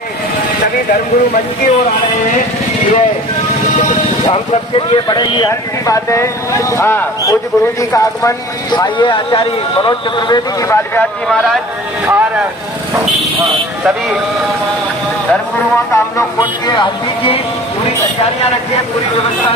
सभी धर्मगुरु मंच की ओर आ रहे हैं। ये हम सबके लिए बड़े ही हर्ष की बात है। हाँ पूज्य गुरु जी का आगमन, आइए आचार्य मनोज चतुर्वेदी जी, बालव्यास जी महाराज और सभी धर्मगुरुओं का हम लोग बोल के हल्दी की पूरी तैयारियाँ रखिए, पूरी व्यवस्था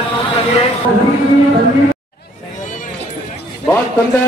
बहुत सुंदर।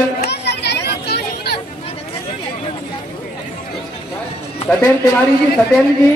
सत्येंद्र तिवारी जी, सत्येंद्र जी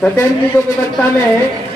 सत्येंद्र जी जो व्यवस्था में है।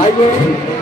आइए,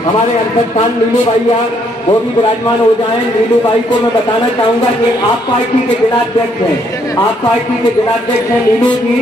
हमारे अध्यक्षान नीलू भैया वो भी विराजमान हो जाएँ। नीलू भाई को मैं बताना चाहूँगा कि आप पार्टी के जिलाध्यक्ष हैं। आप पार्टी के जिलाध्यक्ष हैं नीलू जी।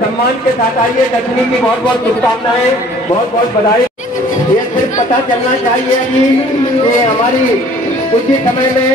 सम्मान के साथ आइए दशमी की बहुत बहुत शुभकामनाएँ बहुत बहुत बधाई। ये सिर्फ़ पता चलना चाहिए कि हमारी कुछ ही समय में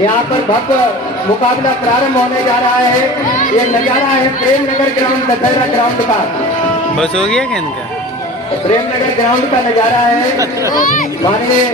यहाँ पर भव्य मुकाबला प्रारंभ होने जा रहा है। ये नज़ारा है प्रेम नगर ग्राउंड दशहरा ग्राउंड का। बस हो गया क्या इनका? प्रेम नगर ग्राउंड का नज़ारा है। माननीय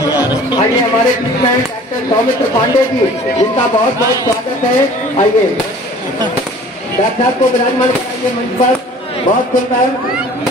आइए हमारे बीच में डॉक्टर सौमित्र पांडे जी, जिनका बहुत बहुत स्वागत है। आइए। डॉक्टर साहब को विराजमान कराइए मंच पर। बहुत सुंदर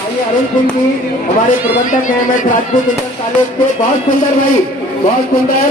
आइए अरुण सिंह जी, हमारे प्रबंधक हैं एस राजपूत इंटर कॉलेज के बहुत सुंदर भाई, बहुत सुंदर।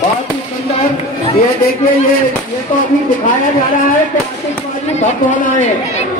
बहुत ही सुंदर। ये देखिए, ये ये तो अभी दिखाया जा रहा है होना है।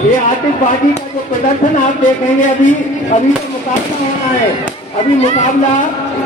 ये आतिशबाजी का जो प्रदर्शन आप देखेंगे अभी अभी तो मुकाबला होना है। अभी मुकाबला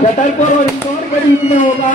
छतरपुर और इंदौर के बीच में होगा।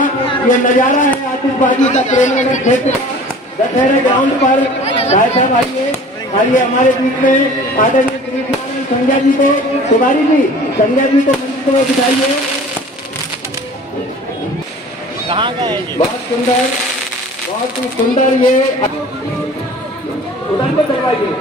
ये नज़ारा है आतिशबाजी का प्रेमनगर क्षेत्र दशहरे ग्राउंड पर भाई साहब आइए। आइए हमारे बीच में आदरणीय गिरीश नारायण संज्ञा जी को। तिवारी जी संज्ञा जी को मंच को बिठाइए। बहुत सुंदर बहुत ही सुंदर ये उधर को चलवाइए।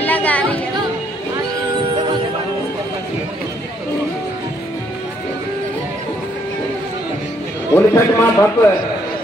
अलग आ रही है। उनसठवा भव्य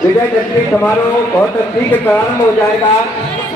विजय दशमी समारोह बहुत शीघ्र प्रारंभ हो जाएगा।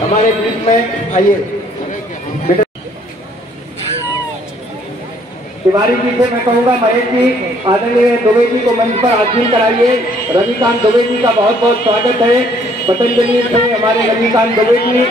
हमारे बीच में आइए। तिवारी जी से मैं कहूँगा महेश जी आदरणीय दुबे जी को मंच पर आसीन कराइए। रविकांत दुबे जी का बहुत बहुत स्वागत है। पतंजलि से हमारे रविकांत दुबे जी,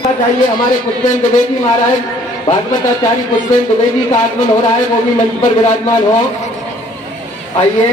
और चाहिए हमारे पुष्पेन दुबे जी महाराज। भागवत आचार्य पुष्पेन दुबे जी का आगमन हो रहा है, वो भी मंच पर विराजमान हो। आइए।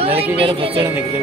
लड़की रहे बच्चे निकले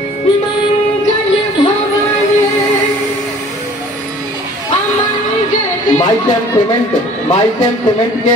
माइटन सीमेंट माइटन सीमेंट के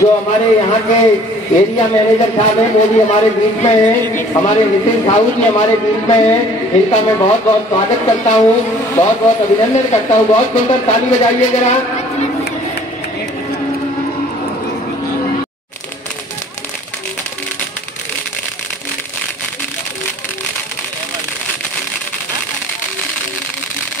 जो हमारे यहाँ के एरिया मैनेजर साहब है, वो भी हमारे बीच में है। हमारे नितिन साहू जी हमारे बीच में है। इनका मैं बहुत बहुत स्वागत करता हूँ। बहुत बहुत अभिनंदन करता हूँ। बहुत सुंदर ताली बजाइए जरा।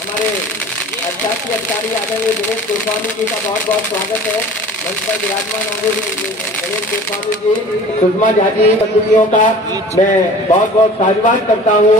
हमारे अध्यात्म अधिकारी आदरणीय दिनेश गोस्वामी जी का बहुत बहुत स्वागत है। जी सुषमा झा जी अतिथियों का मैं बहुत बहुत साधुवाद करता हूँ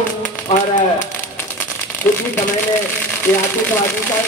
और कुछ ही समय में ये आतिशबाजी का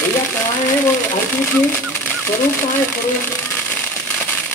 भैया कहाँ है वो चीज़ की स्वरूप कहाँ है? स्वरूप?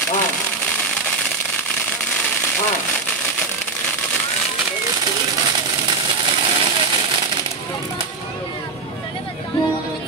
हाँ। हाँ।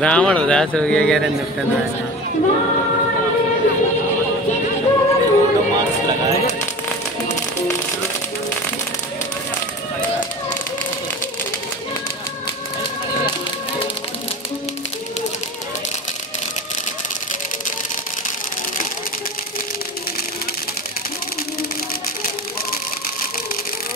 रावण उदास हो गया, कह रहे नुकसान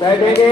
बैठेंगे।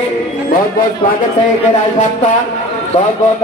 बहुत बहुत स्वागत है एक राज साहब का बहुत बहुत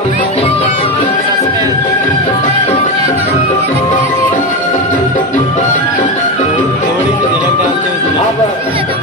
अब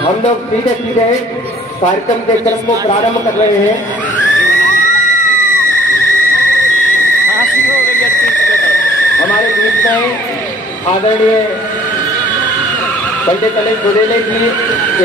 हम लोग सीधे सीधे कार्यक्रम के क्रम को प्रारंभ कर रहे हैं। हमारे बीच में आदरणीय पंडित अनिल सुरेले जी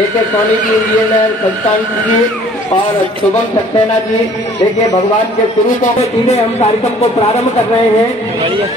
ए के सोनी जी इंजीनियर संस्थान जी और शुभम सक्सेना जी। देखिए, भगवान के स्वरूपों में सीधे हम कार्यक्रम को प्रारंभ कर रहे हैं,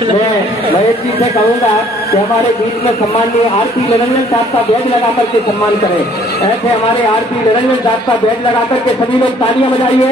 मैं, महेश जी से कहूँगा कि हमारे बीच में सम्माननीय आरती निरंजन साहब का बैग लगा करके सम्मान करें। ऐसे हमारे आरती निरंजन साहब का बैग लगा करके सभी लोग तालियाँ बजाइए।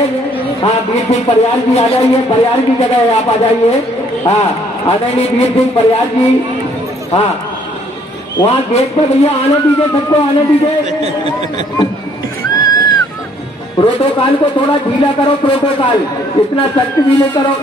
हाँ वीर सिंह परियार जी आ जाइए। परियार की जगह आप आ जाइए। हाँ आदरणीय वीर सिंह परियार जी। हाँ वहाँ गेट पर भैया आने दीजिए, सबको आने दीजिए। प्रोटोकॉल को थोड़ा ढीला करो, प्रोटोकॉल। इतना सख्त भी नहीं करो।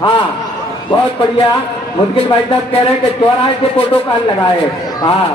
हाँ बहुत बढ़िया। मुश्किल भाई साहब कह रहे हैं कि चौराहे से प्रोटोकॉल लगाए। हाँ।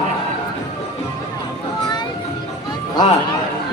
हाँ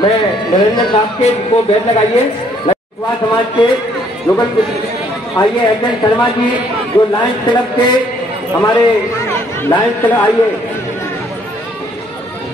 मैं नरेंद्र साहब के को बैठ लगाइए। समाज के जुगल आइए एच शर्मा जी, जो लायंस क्लब के हमारे लायंस क्लब आइए।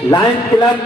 लायंस क्लब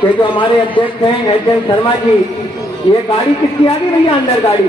के जो हमारे अध्यक्ष हैं एच एन शर्मा जी ये गाड़ी किसकी आ गई भैया अंदर गाड़ी?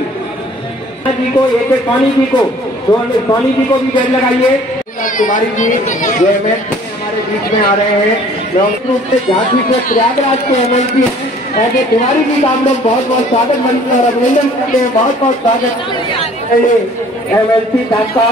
जी को एक एक सोनी जी को सोनी जी को भी गेट लगाइए। कुमारी जी जो एम हमारे बीच में आ रहे हैं। नियमित रूप से झांसी से प्रयागराज के एम हैं। ऐसे तिवारी जी का हम लोग बहुत बहुत स्वागत बनते हैं और अभिनंदन करते हैं। बहुत बहुत स्वागत। एम एल सी साहब का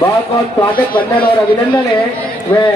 बहुत बहुत स्वागत वंदन और अभिनंदन है। मैं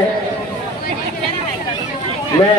मैं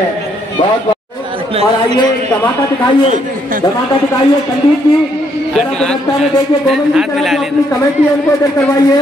बहुत बहुत और आइए धमाका दिखाइए धमाका दिखाइए संदीप जी। जरा व्यवस्था में देखिए गोविंद जी लेना। अपनी कमेटी उनको इधर करवाइए।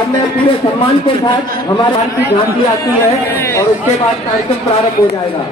अब मैं पूरे सम्मान के साथ हमारे हाथ की झांकी आती है और उसके बाद कार्यक्रम प्रारंभ हो जाएगा।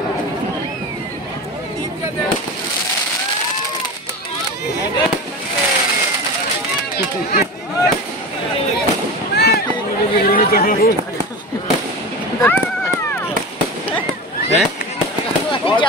बीच में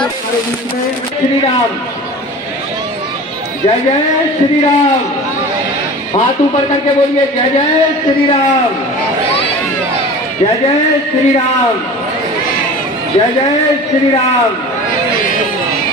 श्री राम जय जय श्री राम हाथ ऊपर करके बोलिए, जय जय श्री राम जय जय श्री राम जय जय श्री राम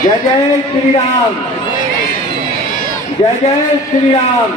जय जय श्री राम जय जय श्री राम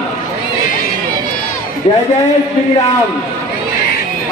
जय जय श्री राम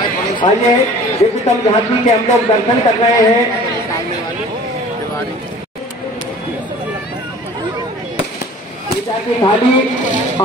आइए दिव्यतम झांकी के हम लोग दर्शन कर रहे हैं। की थाली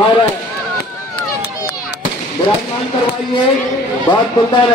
और विराजमान करवाइए। बहुत सुंदर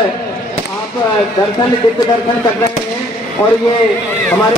आप दर्शन, दिव्य दर्शन कर रहे हैं और ये हमारे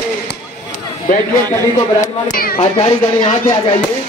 बैठिए सभी को विराजमान। आचार्य गण यहाँ से आ जाइए।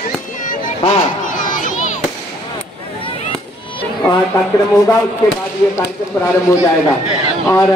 हाँ। कार्यक्रम होगा उसके बाद ये कार्यक्रम प्रारंभ हो जाएगा। और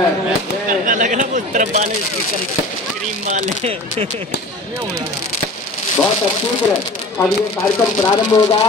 बहुत अच्छी है। अब ये कार्यक्रम प्रारंभ होगा।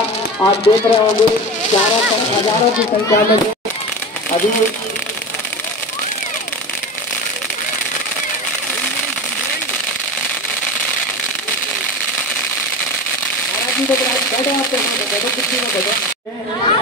आप देख रहे होंगे चारों हज़ारों की संख्या में अभी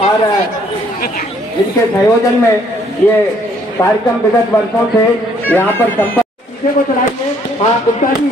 और इनके संयोजन में ये कार्यक्रम विगत वर्षों से यहाँ पर संपर्क को चलाइए हाँ गुप्ता जी।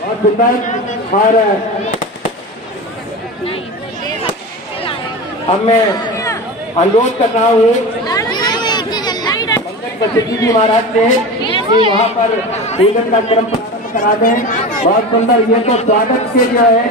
बहुत सुंदर। और अब मैं अनुरोध कर रहा हूँ पंकज प्रसिद्धि जी महाराज से कि वहाँ पर पूजन का क्रम प्रारंभ करा दें। बहुत सुंदर ये तो स्वागत के जो है।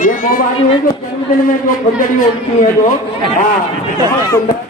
ये वो वाली है जो जन्मदिन में जो फुलझड़ी उठती है जो। हाँ बहुत सुंदर।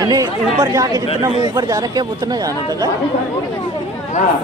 नहीं ऊपर जाके जितना ऊपर जा रखे उतना जाना था हाँ।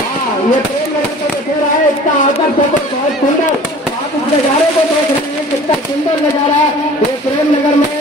हाँ ये प्रेम नगर को देख रहा है इसका आदर्श तो बहुत सुंदर। आप इस नजारे को देख रहे हैं कितना सुंदर नज़ारा है। ये प्रेम नगर में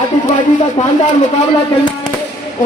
आतिशबाजी का शानदार मुकाबला चल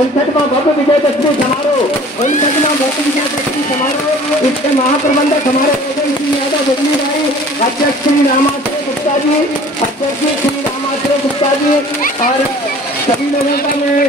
उनसठवा भव्य विजयदशमी समारोह उनसठवा भव्य विजयदशमी समारोह, इसके महाप्रबंधक हमारे सिंह यादव बिजली भाई, अध्यक्ष श्री रामाश्रय गुप्ता जी, अध्यक्ष श्री रामाश्रय गुप्ता जी, और सभी लोगों का मैं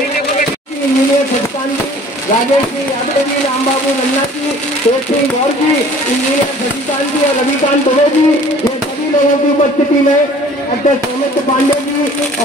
सचिकान जी राजेश जी, यादव जी राम बाबू नन्ना जी शेख सिंह गौर जी इंजीनियर सचिकान जी और रविकांत दुबे जी, ये सभी लोगों की उपस्थिति में अध्यक्ष सोमित पांडे जी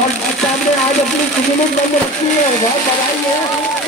और साहब ने आज अपनी क्लिनिक बंद रखी है, बहुत बधाई है।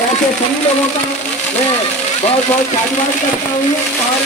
ऐसे सभी लोगों का मैं बहुत बहुत धन्यवाद करता हूँ। और,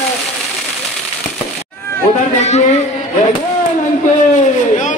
उधर देखिए भगवान अंके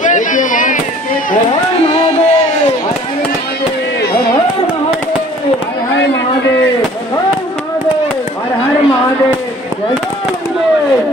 देखिए वहाँ देखिए, हर हर महादेव हर हर महादेव हर हर महादेव हर हर महादेव हर हर महादेव हर हर महादेव जय जय अंबे,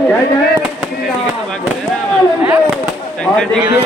जय जय श्री राम जय जय अंबे। और देखिए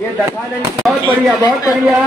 ये दशानंद बहुत बढ़िया बहुत बढ़िया।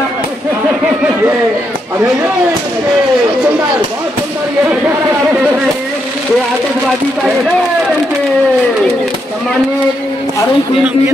ये अरे सुंदर, बहुत सुंदर ये ये का ये अरुण सिंह जी।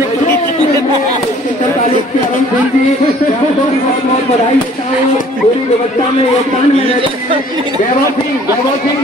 के अरुण सिंह जी। बहुत बहुत बधाई देता हूँ। पूरी व्यवस्था में योगदान सिंह सिंह।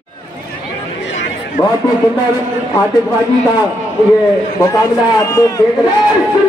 बहुत ही सुंदर आतिशबाजी का ये मुकाबला आप लोग देख रहे हैं।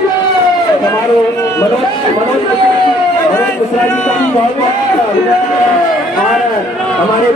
समारोह मनोज मनोज मनोज मिश्रा जी का भी बहुत बहुत और हमारे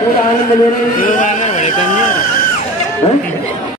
पूरा आनंद ले रहे हैं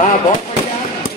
हाँ बहुत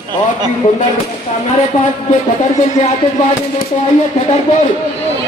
बहुत ही सुंदर हमारे पास जो छतरपुर के आतिशबाज हैं दोस्तों आइए छतरपुर।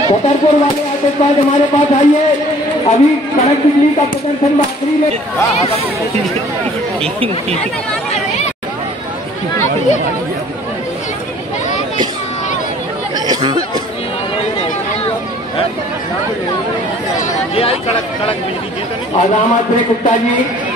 छतरपुर वाले आतिशबाज हमारे पास आइए। अभी कड़क बिजली का प्रदर्शन आखिरी में। आजामा श्री गुप्ता जी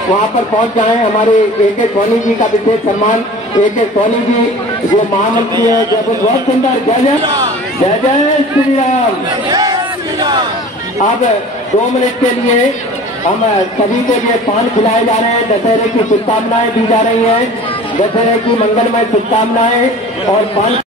वहाँ पर पहुँच जाए। हमारे ए के सोनी जी का विशेष सम्मान। ए के सोनी जी, जो महामंत्री है जय बहुत सुंदर। जय जय। जय जय श्री राम अब दो मिनट के लिए हम सभी के लिए पान खिलाए जा रहे हैं। दशहरे की शुभकामनाएँ दी जा रही हैं। दशहरे की मंगलमय शुभकामनाएँ और पान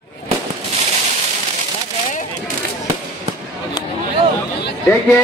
देखिए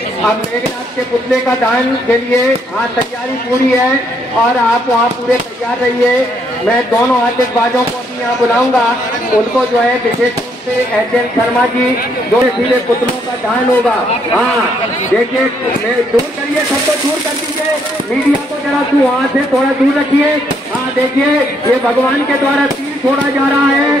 अब मेघनाथ के पुतले का दान के लिए हाँ तैयारी पूरी है और आप वहाँ पूरे तैयार रहिए। मैं दोनों आतिशबाजों को अभी यहाँ बुलाऊँगा। उनको जो है विशेष रूप से एच एन शर्मा जी, जो सीधे पुतलों का दान होगा। हाँ देखिए, मैं- दूर करिए सबको दूर कर दीजिए। मीडिया को जरा तू वहाँ से थोड़ा दूर रखिए। हाँ देखिए, ये भगवान के द्वारा तीर छोड़ा जा रहा है,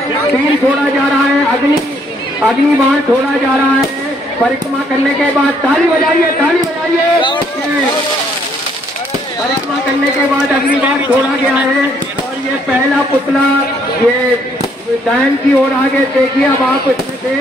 तीर छोड़ा जा रहा है, अग्नि अग्नि बाण छोड़ा जा रहा है। परिक्रमा करने के बाद ताली बजाइए ताली बजाइए। परिक्रमा करने के बाद अगली बार छोड़ा गया है। और ये पहला पुतला, ये डायन की ओर आगे देखिए, अब आप इसमें से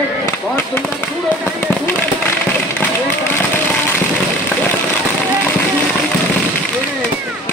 बहुत सुंदर दूर हो जाइए दूर हो जाइए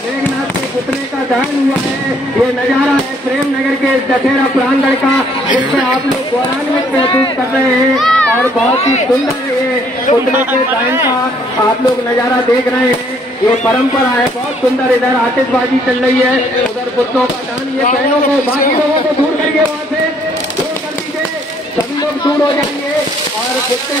मेघनाथ के पुतले का दहन हुआ है। ये नज़ारा है प्रेम नगर के दशहरा प्रांगण का, जिसमें आप लोग गौरवान्वित महसूस कर रहे हैं और बहुत ही सुंदर ये पुतले के दहन का आप लोग नज़ारा देख रहे हैं। ये परंपरा है, बहुत सुंदर इधर आतिशबाजी चल रही है। उधर पुतलों का दहन ये बहनों को, बाकी लोगों को दूर करिए वहाँ से। दूर कर दीजिए। सभी लोग दूर हो जाइए और कुत्ते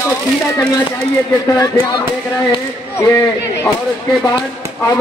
को सीधा करना चाहिए, जिस तरह से आप देख रहे हैं। ये और उसके बाद अब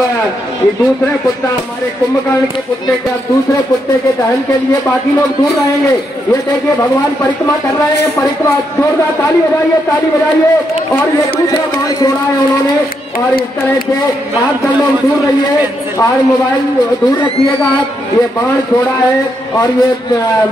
ये दूसरे कुत्ता, हमारे कुंभकर्ण के कुत्ते के, अब दूसरे कुत्ते के दहन के लिए बाकी लोग दूर रहेंगे। ये देखिए, भगवान परिक्रमा कर रहे हैं। परिक्रमा, जोरदार ताली बजाइए ताली बजाइए। और ये दूसरा बाण छोड़ा है उन्होंने। और इस तरह से आप सब लोग दूर रहिए। और मोबाइल दूर रखिएगा आप। ये बाण छोड़ा है। और ये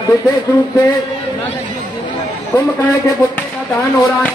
विशेष रूप से कुंभकर्ण के पुत्र का दान हो रहा है।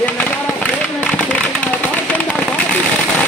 ये नज़ारा प्रेम नगर क्षेत्र का है बहुत सुंदर बहुत ही सुंदर।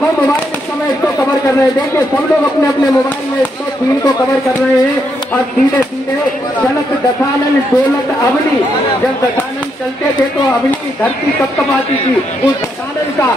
लाखों मोबाइल इस समय इसको कवर कर रहे हैं। देखिए, सब लोग अपने अपने मोबाइल में इसको सीन को कवर कर रहे हैं और सीधे सीधे चलत दशानन डोलत अवनी, जब दशानन चलते थे तो अवनी की धरती कब कब आती थी। उस दशानन का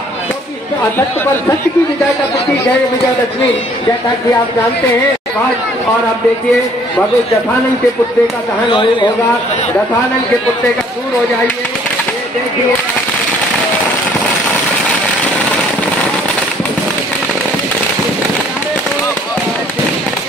असत्य पर सत्य की विजय का प्रतीक है विजयदशमी। जैसा कि आप जानते हैं, आज और आप देखिए भगवत दशानंद के पुत्रे का दहन होगा। दशानन के पुत्रे का दूर हो जाइए। ये देखिए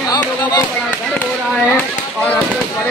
हम लोगों को बड़ा गर्व हो रहा है और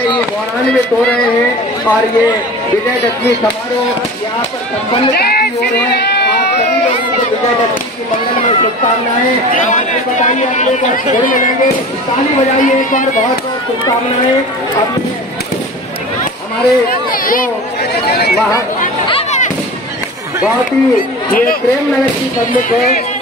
बड़े गौरवान्वित हो रहे हैं और ये विजयदशमी समारोह यहाँ पर संपन्न हो। रहे है को शुभकामनाएँ। ये बताइए अगले बार फिर मिलेंगे ताली बजाइए एक बार बहुत बहुत शुभकामनाएँ। अपने हमारे जो वहाँ बहुत ही ये प्रेम नगर की पब्लिक है।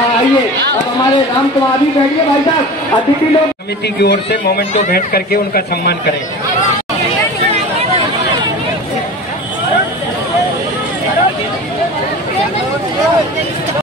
आइए अब हमारे राम कुमार भी बैठिए भाई साहब अतिथि लोग समिति की ओर से मोमेंटो भेंट करके उनका सम्मान करें।